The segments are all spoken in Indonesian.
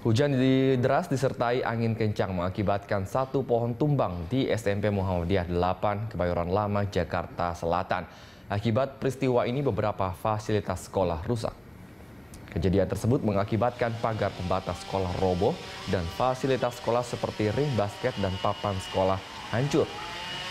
Hujan deras disertai angin kencang mengakibatkan satu pohon tumbang di SMP Muhammadiyah 8 Kebayoran Lama, Jakarta Selatan. Akibat peristiwa ini beberapa fasilitas sekolah rusak. Kejadian tersebut mengakibatkan pagar pembatas sekolah roboh dan fasilitas sekolah seperti ring basket dan papan sekolah hancur.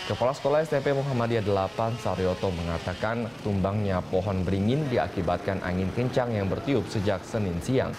Kepala Sekolah SMP Muhammadiyah 8 Saryoto mengatakan tumbangnya pohon beringin diakibatkan angin kencang yang bertiup sejak Senin siang.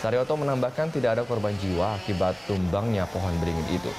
Saryoto menambahkan tidak ada korban jiwa akibat tumbangnya pohon beringin itu.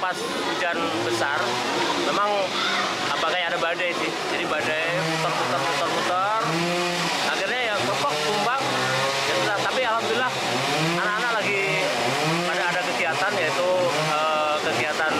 Pas hujan besar, memang apa kayak ada badai sih. Jadi badai kegiatan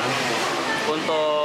untuk